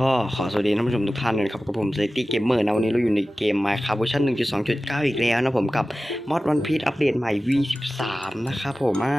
ก็ขอสวัสดีท่านผู้ชมทุกท่านเลยนะครับกับผม Safety Gamer นะวันนี้เราอยู่ในเกม Minecraft เวอร์ชัน1.2.9 อีกแล้วนะผมกับมอดวันพี e อัปเดตใหม่ V13 นะครับผมอ่า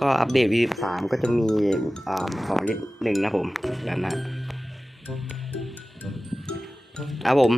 ก็อัปเดต V13 ก็จะมีอ่าของนิดหนึ่งนะผมแล้วนะอะผม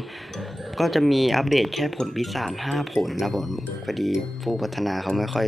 ก็จะมีอัปเดตแค่ผลพิศาจ5ผลนะผมพอดีผู้พัฒนาเขาไม่ค่อย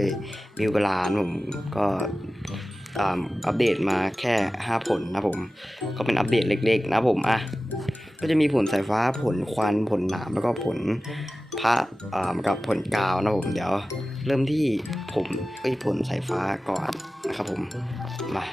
มีเวลานผมก็ อัปเดตมาแค่ 5 ผลนะผม ก็เป็นอัปเดตเล็กๆ นะผมอะก็จะมีผลสายฟ้าผลควันผลหนามแล้วก็ผลพระอ่ากับผลกาวนะผมเดี๋ยว เริ่มที่ผมเอ้ผลสายฟ้าก่อนนะครับผมมา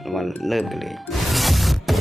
เรามาเริ่มกันเลย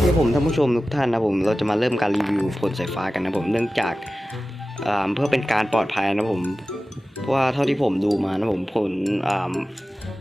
ที่ผมท่านผู้ชมทุกท่านนะผมเราจะมาเริ่มการรีวิวผลสายฟ้ากันนะผมเนื่องจากอ่าเพื่อเป็นการปลอดภัยนะผมเพราะว่าเท่าที่ผมดูมานะผมผลอ่า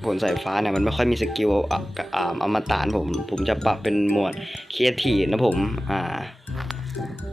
ผลสายฟ้าเนี่ยมันไม่ค่อยมีสกิลอะอ่าอมตะนผม ผมจะปรับเป็นหมวดครีเอทีนะผมอ่า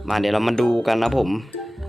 มาเดี๋ยวเรามาดูกันนะผม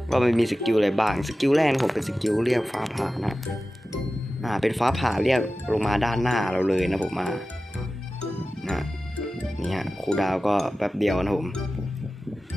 ว่ามันมีสกิลอะไรบ้างสกิลแรกผมเป็นสกิลเรียกฟ้าผ่านะอ่าเป็นฟ้าผ่าเรียกลงมาด้านหน้าเราเลยนะผมมานะนี่ฮะคูดาวก็แป๊บเดียวนะผม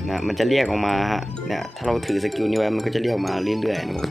นะมันจะเรียกออกมาฮะเนี่ยถ้าเราถือสกิลนี้ไว้มันก็จะเรียกมาเรื่อยๆนะผม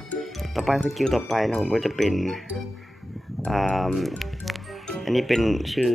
ต่อไปสกิลต่อไปนะผมก็จะเป็น อันนี้เป็นชื่อ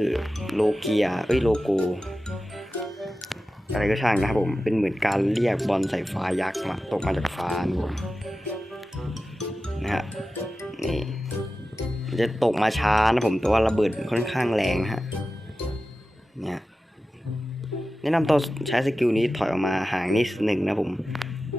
โลเกียเอ้ยโลโกอะไรก็ช่างนะครับผม เป็นเหมือนการเรียกบอลสายฟ้ายักษ์มาตกมาจากฟ้านะผมนะฮะ นี่จะตกมาช้านะผม แต่ว่าระเบิดค่อนข้างแรงนะฮะ เนี่ยแนะนำตัวใช้สกิลนี้ถอยออกมาห่างนิดหนึ่งนะผม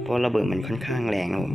เพราะระเบิดมันค่อนข้างแรงนะผม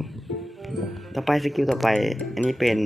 ต่อไปสกิลต่อไป อันนี้เป็น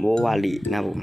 โววาลีนะครับผม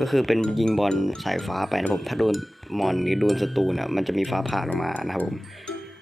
ก็คือเป็นยิงบอลสายฟ้าไปนะผม ถ้าโดนมอนหรือโดนศัตรูเนี่ยมันจะมีฟ้าผ่าออกมานะครับผม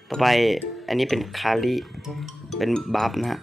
ต่อไปอันนี้เป็นคาริเป็นบัฟนะฮะ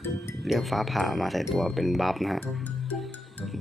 เรียกฟ้าผ่ามาใส่ตัวเป็นบัฟนะฮะ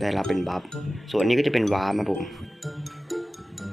ได้รับเป็นบัฟ ส่วนนี้ก็จะเป็นวาร์นะผม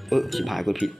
เออชิบหายกดผิด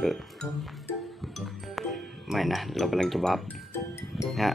เออไม่นะ เรากำลังจะวาร์ปนะฮะ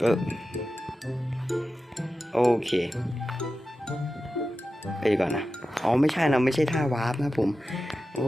เออโอเคไปก่อนนะ อ๋อ ไม่ใช่นะ ไม่ใช่ท่าวาร์ปนะผม โอ้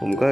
ผมก็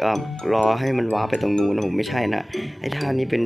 เอ่อรอให้มันวาร์ปไปตรงนู้นนะผมไม่ใช่นะ ไอ้ท่านี้เป็น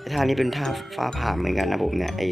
ไอ้ท่านี้เป็นท่าฟ้าผ่าเหมือนกันนะผมเนี่ยไอ้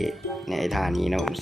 เนี่ยไอ้ท่านี้นะผม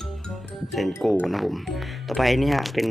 เซนโกนะผม ต่อไปเนี่ยเป็น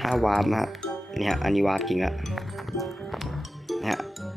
ท่าวาร์ปนะเนี่ยอันนี้วาร์ปจริงละ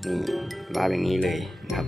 นี่วาร์ปอย่างนี้เลยนะครับ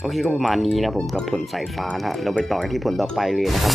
โอเคก็ประมาณนี้นะผมกับผลสายฟ้านะฮะเราไปต่อกันที่ผลต่อไปเลยนะครับ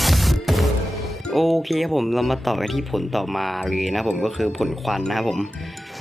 โอเคครับผมเรามาต่อกันที่ผลต่อมาเลยนะผมก็คือผลควันนะครับผม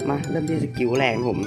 มาเริ่มที่สกิลแรกนะผม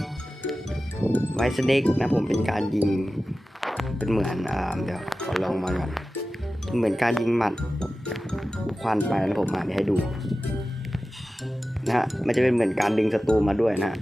ไวสเด็กนะผมเป็นการยิงเป็นเหมือนอ่าเดี๋ยวขอลองมาก่อนเป็นเหมือนการยิงหมัดควันไปนะผมมาเดี๋ยวให้ดู นะฮะมันจะเป็นเหมือนการดึงศัตรูมาด้วยนะฮะ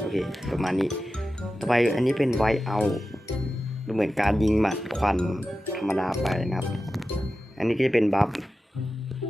โอเคประมาณนี้ ต่อไปอันนี้เป็นไวเอาเหมือนการยิงหมัดควันธรรมดาไปนะครับ อันนี้ก็จะเป็นบัฟ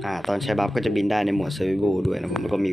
อ่าตอนใช้บัฟก็จะบินได้ในหมวดเซอร์วิโด้วยนะผมแล้วก็มี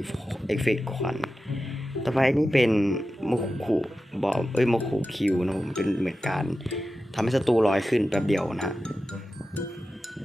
เอฟเฟกควันต่อไปอันนี้เป็นโมคุบอมเอ้ยโมคุคิวนะผมเป็นเหมือนการทำให้ศัตรูลอยขึ้นแป๊บเดียวนะฮะ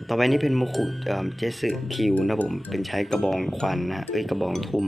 ต่อไปนี้เป็นโมคุเอ่อเจสึคิวนะผม เป็นใช้กระบองควันนะ เอ้ยกระบองทุ่ม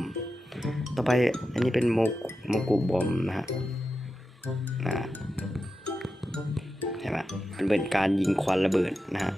ต่อไปอันนี้เป็นโมกุโมกุบอมนะฮะอ่าใช่ไหมมันเป็นการยิงควันระเบิดนะฮะ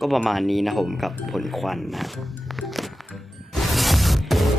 ก็ประมาณนี้นะผมกับผลควันนะฮะ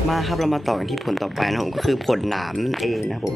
มาครับเรามาต่อกันที่ผลต่อไปนะผมก็คือผลหนามนั่นเองนะผม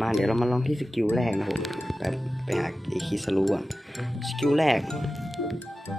มาเดี๋ยวเรามาลองที่สกิลแรกนะผม แบบไปหาไอคิสรู้ก่อนสกิลแรก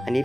อันนี้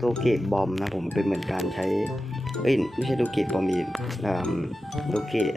ตัวเกตบอมนะผมเป็นเหมือนการใช้เอ้ยไม่ใช่ตัวเกตบอมดีอ่าตัวเกต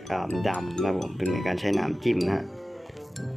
ดำนะผมเป็นเหมือนการใช้นามจิ้มนะ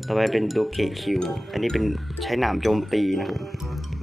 ต่อไปเป็นโดเกตคิวอันนี้เป็นใช้นามโจมตีนะผม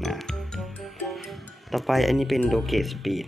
นะต่อไปอันนี้เป็นโดเกตสปีด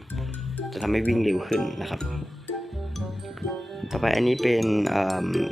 จะทำให้วิ่งเร็วขึ้นนะครับ ต่อไปอันนี้เป็น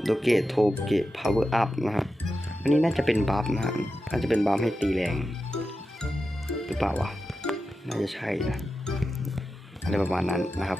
โดเกตโทเกตพาวเวอร์อัพนะครับ อันนี้น่าจะเป็นบัฟนะฮะน่าจะเป็นบัฟให้ตีแรง หรือเปล่าวะ น่าจะใช่นะ อะไรประมาณนั้นนะครับ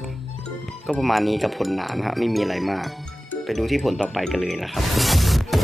ก็ประมาณนี้กับผลหนามนะครับไม่มีอะไรมาก ไปดูที่ผลต่อไปกันเลยนะครับ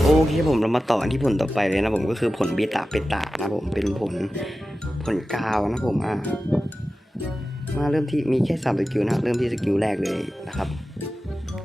โอเคผมเรามาต่อกันที่ผลต่อไปเลยนะผมก็คือผลเบตาเปตานะผมเป็นผลผลกาวนะผมอะมาเริ่มที่มีแค่สามสกิลนะเริ่มที่สกิลแรกเลยนะครับ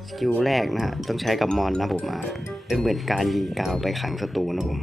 สกิลแรกนะฮะต้องใช้กับมอนนะผมมาเป็นเหมือนการยิงกาวไปขังศัตรูนะผม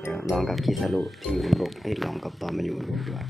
เดี๋ยวลองกับคิซารุที่อยู่บนบกเอ้ลองกับตอนมันอยู่บนบกดีกว่า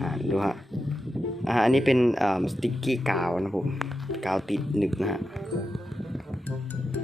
อ่าดูฮะอ่าอันนี้เป็นอ่าสติ๊กกี้กาวนะผมกาวติดหนึบนะฮะ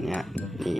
นี่ฮะนี่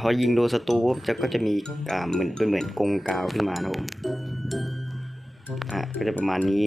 พอยิงโดนศัตรูปุ๊บจะก็จะมีอ่าเหมือนเป็นเหมือนกงกาวขึ้นมานะผมอะก็จะประมาณนี้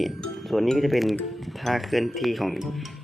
ส่วนนี้ก็จะเป็นท่าเคลื่อนที่ของ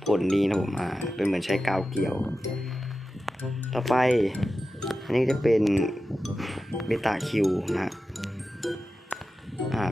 ผลนี้นะผมอ่าเป็นเหมือนใช้กาวเกี่ยว ต่อไป อันนี้จะเป็นเบต้าคิวนะฮะอ่า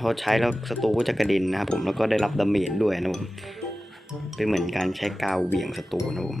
พอใช้แล้วศัตรูก็จะกระเด็นนะครับผมแล้วก็ได้รับดาเมจด้วยนะผมเป็นเหมือนการใช้กาวเหวี่ยงศัตรูนะผม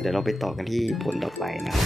เดี๋ยวเราไปต่อกันที่ผลต่อไปนะครับ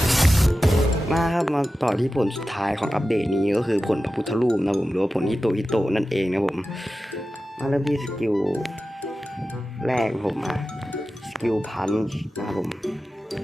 มาครับมาต่อที่ผลสุดท้ายของอัปเดตนี้ก็คือผลพระพุทธรูปนะผมหรือว่าผลฮิโตฮิโตนั่นเองนะผม มาเริ่มที่สกิลแรกผมมาสกิลพันช์นะครับผม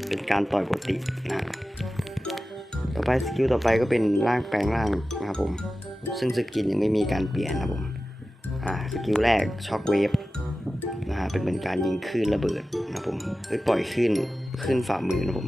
เป็นการต่อยปกตินะฮะต่อไปสกิลต่อไปก็เป็นร่างแปลงร่างนะครับผม ซึ่งสกินยังไม่มีการเปลี่ยนนะผมอ่าสกิลแรกช็อคเวฟนะฮะเป็นเหมือนการยิงคลื่นระเบิดนะผมเอ้ยปล่อยคลื่นคลื่นฝ่ามือนะผม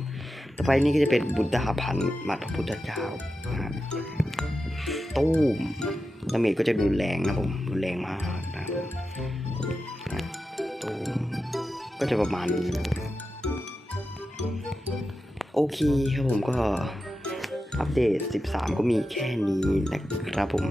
ต่อไปนี่ก็จะเป็นบุตรพันธ์หมัดพระพุทธเจ้านะฮะตู้ม ดาเมจก็จะรุนแรงนะผมรุนแรงมากนะครับผมอะตู้มก็จะประมาณนี้นะโอเคครับผมก็ อัปเดต 13 ก็มีแค่นี้นะครับผม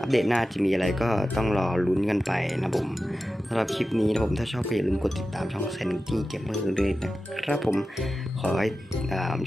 อัปเดตหน้าจะมีอะไรก็ต้องรอลุ้นกันไปนะผมสำหรับคลิปนี้นะผมถ้าชอบก็อย่าลืมกดติดตามช่อง Sanity Gamer ด้วยนะครับผมขอให้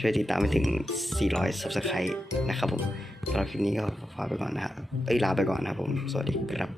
ช่วยติดตามไปถึง 400 Subscribe นะครับผมสำหรับคลิปนี้ก็ฝากไปก่อนนะฮะเอ้ยลาไปก่อนนะครับผม สวัสดีครับ